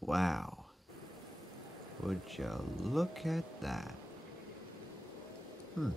Wow. Would you look at that? Hmm.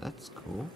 That's cool.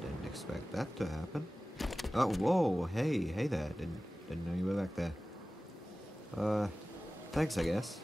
Didn't expect that to happen. Oh, whoa, hey, hey there. Didn't, didn't know you were back there. Uh, thanks, I guess.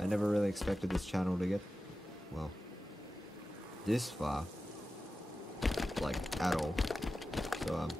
I never really expected this channel to get, well, this far. Like, at all. So, um,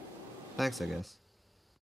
thanks, I guess.